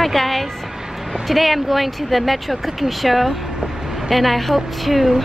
Hi guys. Today I'm going to the Metro Cooking Show and I hope to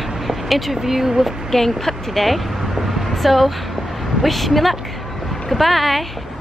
interview with Gang Puck today. So wish me luck. Goodbye.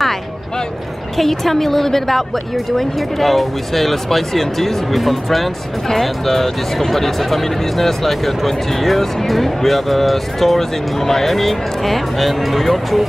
Hi. Hi. Can you tell me a little bit about what you're doing here today? Oh, we sell spicy and teas. We're from France. Okay. And uh, this company is a family business, like uh, 20 years. Mm-hmm. We have uh, stores in Miami Okay. and New York too.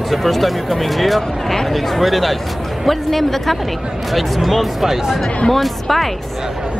It's the first time you're coming here, Okay. and it's really nice. What is the name of the company? It's Mon Spice. Mon Spice.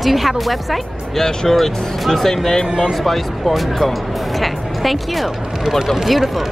Do you have a website? Yeah, sure. It's the same name, monspice.com. Okay. Thank you. You're welcome. Beautiful.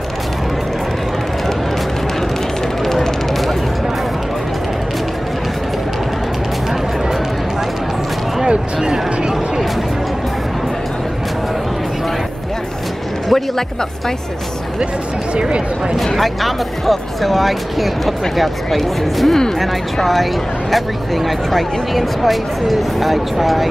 Like about spices? This is some serious spices. I, I'm a cook, so I can't cook without spices. And I try everything. I try Indian spices. I try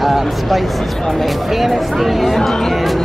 um, spices from Afghanistan, and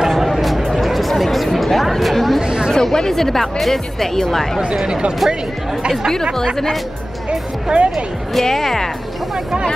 um, it just makes me better. So what is it about this that you like? It's pretty. It's beautiful, isn't it? It's pretty. Yeah. Oh my God.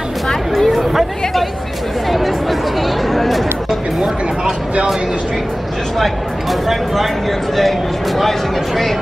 Are they spicy? Same as the tea? cook and work in the hospitality industry, just like our friend Brian here today, who's revising a trade.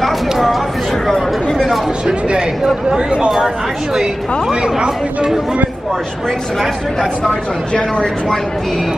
Talking to our officer, our recruitment officer today, we are actually doing outreach and recruitment for our spring semester that starts on January 20,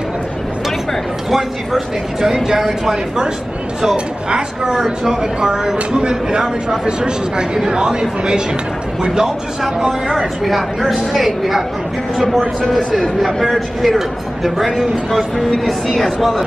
21st. 21st, thank you, Tony, January 21st. So ask our, our recruitment and outreach officer, she's going to give you all the information. We don't just have culinary arts, we have nurse aid, we have computer support services, we have paraeducator, the brand new goes through EDC as well as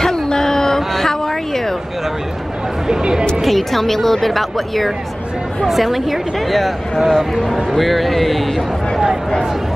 Hello. How are you? Good, how are you? Can you tell me a little bit about what you're selling here today? Yeah, um, we're a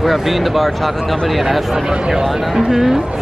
we're a bean to bar chocolate company in Asheville, North Carolina,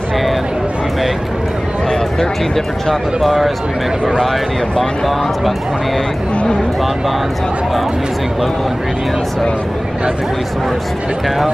and we make uh, 13 different chocolate bars. We make a variety of bonbons, about 28 bonbons, um, using local ingredients, um, ethically sourced cacao.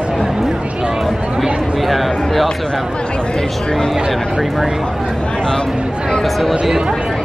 Um, we, we have we also have a pastry and a creamery um, facility,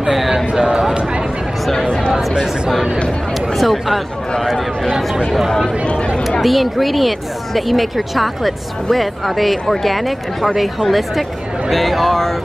and uh, so that's basically So, uh, a variety of goods with. Uh, The ingredients that you make your chocolates with, are they organic and are they holistic? They are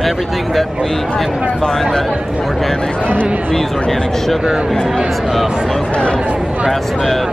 everything that we can find that organic. We use organic sugar. We use um, local grass-fed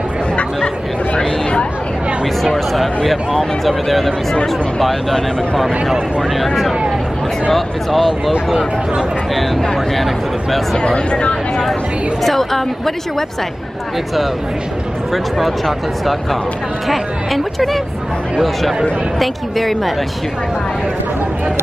milk and cream. We source. Uh, we have almonds over there that we source from a biodynamic farm in California. So it's all, it's all local and organic to the best of our ability. So, um, what is your website? It's uh, FrenchBroadChocolates.com. Okay. And what's your name? Will Shepard. Thank you very much. Thank you.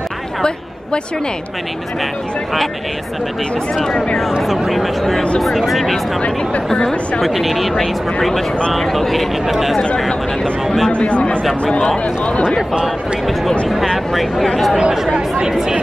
What, what's your name? My name is Matthew. I'm the ASM at DAVIDsTEA. So pretty much we're a listed tea-based company. We're Canadian-based. We're pretty much um, located in Bethesda, Maryland at the moment, Montgomery Mall. Wonderful. Uh, pretty much what we have right here is pretty much sleep tea.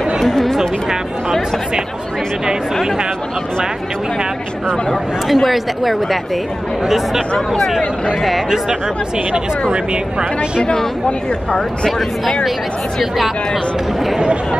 So we have um, two samples for you today. So we have a black and we have an herbal. And where is that? Where would that be? This is the herbal tea. Okay. This is the herbal tea and it is Caribbean Crush. Can I get um, one of your cards?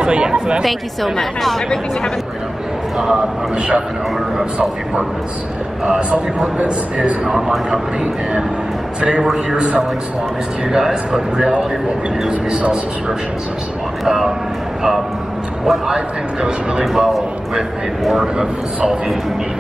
So yeah, so that's Thank you so much. everything we have. Uh, I'm the chef and owner of Salty Pork Bits. Uh, Salty Pork Bits is an online company, and today we're here selling salamis to you guys. But in reality, what we do is we sell subscriptions of salami. Um, um, what I think goes really well with a board of salty meat,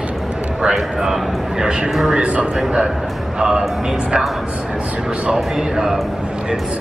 right? Um, you know, charcuterie is something that uh, needs balance. It's super salty. Um, it's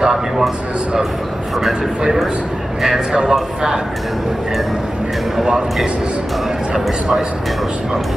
got nuances of fermented flavors, and it's got a lot of fat, and in, in, in a lot of cases, uh, it's heavily spiced and or smoked.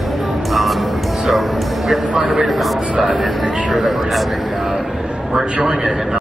Um, so we have to find a way to balance that and make sure that we're having, uh, we're enjoying it and